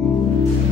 you